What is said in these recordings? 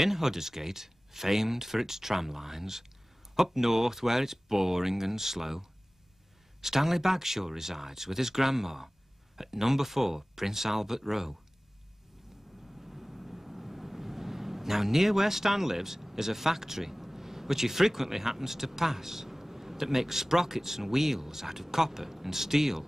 In Huddersgate, famed for its tram lines, up north where it's boring and slow, Stanley Bagshaw resides with his grandma at number four Prince Albert Row. Now, near where Stan lives is a factory, which he frequently happens to pass, that makes sprockets and wheels out of copper and steel,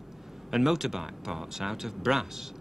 and motorbike parts out of brass.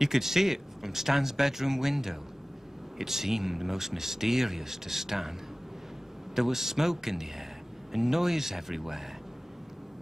You could see it from Stan's bedroom window. It seemed most mysterious to Stan. There was smoke in the air and noise everywhere.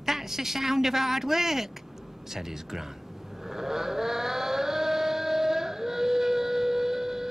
That's the sound of hard work, said his gran.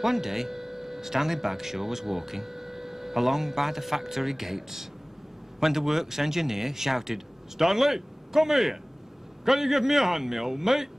One day, Stanley Bagshaw was walking along by the factory gates when the works engineer shouted, Stanley, come here. Can you give me a hand, me old mate?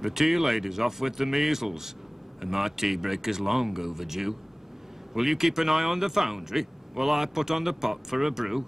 The tea lady's off with the measles, and my tea break is long overdue. Will you keep an eye on the foundry while I put on the pot for a brew?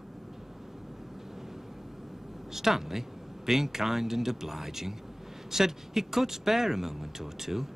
Stanley, being kind and obliging, said he could spare a moment or two.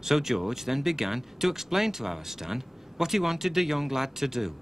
So George then began to explain to our Stan what he wanted the young lad to do.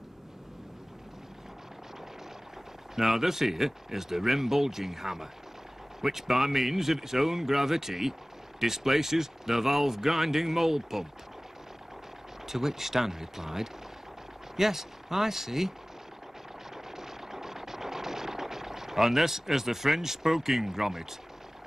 Now this here is the rim bulging hammer, which by means of its own gravity displaces the valve grinding mole pump. To which Stan replied, Yes, I see. And this is the fringe spoking grommet,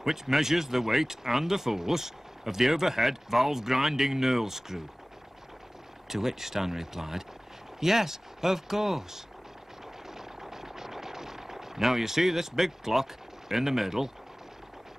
which measures the weight and the force of the overhead valve grinding knurl screw. To which Stan replied, Yes, of course. Now you see this big clock in the middle?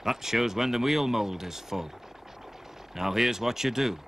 That shows when the wheel mould is full. Now here's what you do.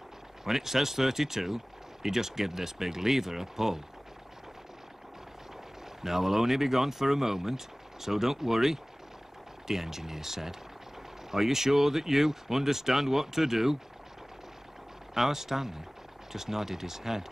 When it says 32, you just give this big lever a pull. Now we'll only be gone for a moment, so don't worry, the engineer said. Are you sure that you understand what to do? Our Stanley just nodded his head.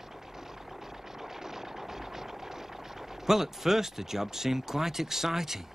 Well, at first the job seemed quite exciting.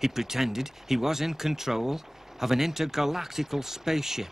He pretended he was in control of an intergalactical spaceship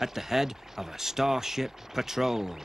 at the head of a starship patrol.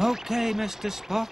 Okay, Mr. Spock.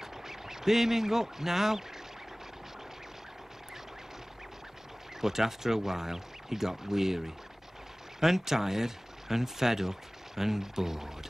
Beaming up now. But after a while, he got weary and tired and fed up and bored.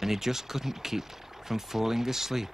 And he just couldn't keep from falling asleep.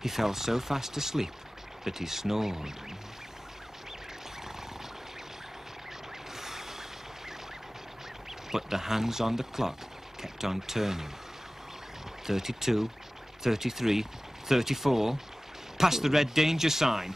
He fell so fast asleep that he snored. But the hands on the clock kept on turning. 32, 33, 34, past the red danger sign.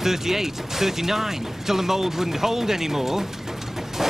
38, 39, till the mould wouldn't hold anymore.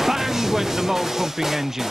Bang went the mould pumping engine.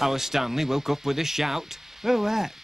Our Stanley woke up with a shout. Oh, heck.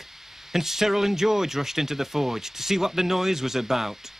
And Cyril and George rushed into the forge to see what the noise was about.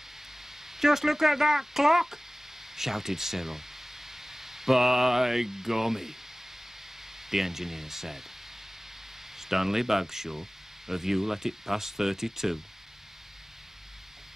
Just look at that clock, shouted Cyril. By gummy, the engineer said. Stanley Bagshaw, have you let it pass 32?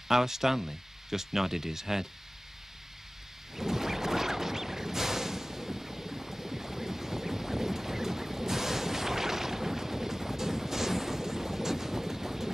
Our Stanley just nodded his head.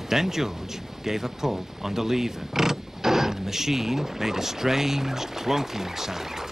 Then George gave a pull on the lever, and the machine made a strange clunking sound.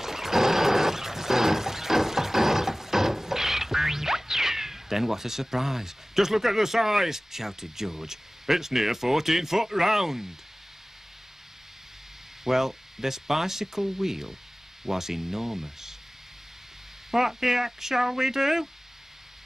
Then what a surprise. Just look at the size, shouted George. It's near 14 foot round. Well, this bicycle wheel was enormous. What the heck shall we do?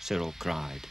Cyril cried.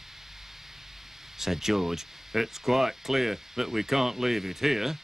Said George, it's quite clear that we can't leave it here.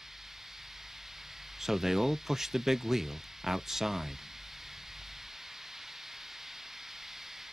So they all pushed the big wheel outside.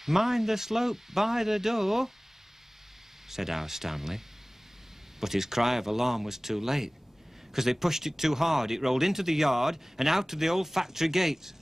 Mind the slope by the door, said our Stanley. But his cry of alarm was too late, because they pushed it too hard. It rolled into the yard and out of the old factory gate.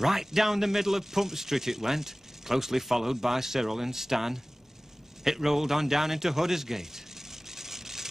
Right down the middle of Pump Street it went, closely followed by Cyril and Stan. It rolled on down into Huddersgate.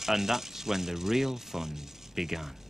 And that's when the real fun began.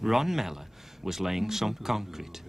Ron Meller was laying some concrete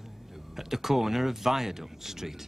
at the corner of Viaduct Street.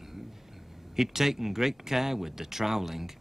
He'd taken great care with the troweling,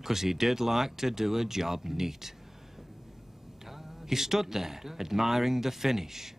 because he did like to do a job neat. He stood there, admiring the finish,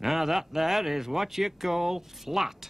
Now that there is what you call flat.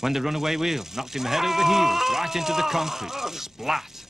when the runaway wheel knocked him head over heels right into the concrete. Splat!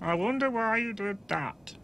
I wonder why you did that.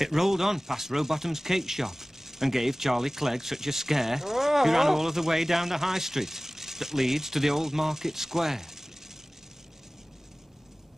It rolled on past Rowbottom's cake shop and gave Charlie Clegg such a scare, he ran oh. all of the way down the high street that leads to the old market square.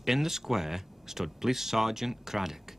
In the square stood Police Sergeant Craddock,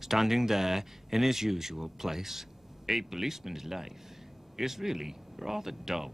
standing there in his usual place. A policeman's life is really rather dull.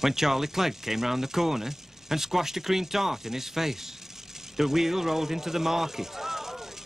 When Charlie Clegg came round the corner and squashed a cream tart in his face, the wheel rolled into the market.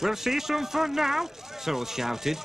We'll see some fun now. Cyril shouted,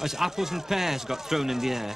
as apples and pears got thrown in the air,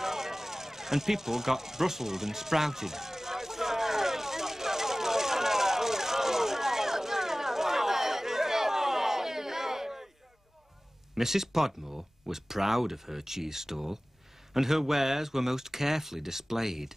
and people got brusselled and sprouted. Mrs. Podmore was proud of her cheese stall, and her wares were most carefully displayed.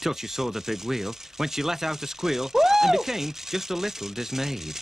Till she saw the big wheel, when she let out a squeal and became just a little dismayed.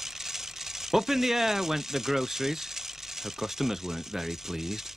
Up in the air went the groceries. Her customers weren't very pleased.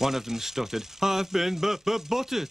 One of them stuttered, I've been bu- bu- buttered.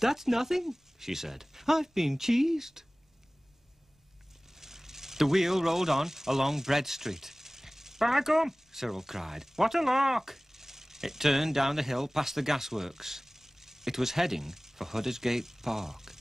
That's nothing, she said. I've been cheesed. The wheel rolled on along Bread Street. Back up. Cyril cried. What a lark. It turned down the hill past the gasworks. It was heading for Huddersgate Park.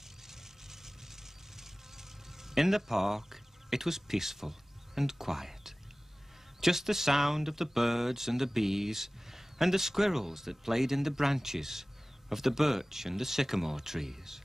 In the park, it was peaceful and quiet. Just the sound of the birds and the bees and the squirrels that played in the branches of the birch and the sycamore trees.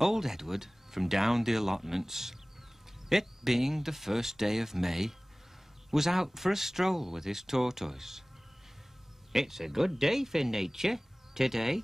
Old Edward, from down the allotments, it being the first day of May, was out for a stroll with his tortoise. It's a good day for nature, today.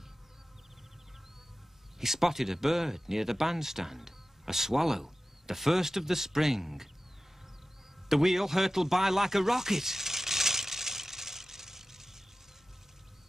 He spotted a bird near the bandstand, a swallow, the first of the spring. The wheel hurtled by like a rocket.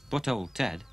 But old Ted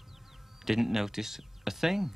didn't notice a thing.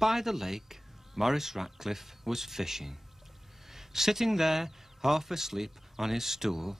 By the lake, Maurice Ratcliffe was fishing, sitting there half asleep on his stool,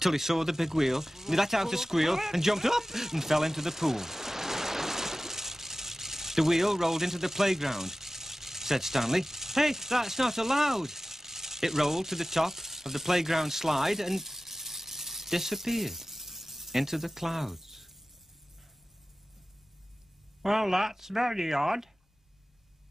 till he saw the big wheel, and he let out a squeal and jumped up and fell into the pool. The wheel rolled into the playground, said Stanley. Hey, that's not allowed. It rolled to the top of the playground slide and disappeared into the clouds. Well, that's very odd.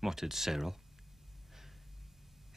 muttered Cyril.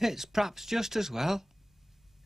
It's perhaps just as well,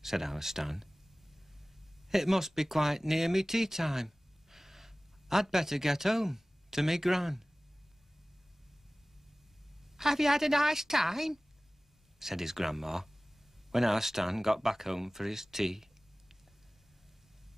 said our Stan. It must be quite near me tea time. I'd better get home to me gran, Have you had a nice time? said his grandma, when our Stan got back home for his tea.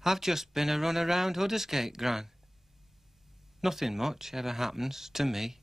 I've just been a run around Huddersgate, Gran. Nothing much ever happens to me.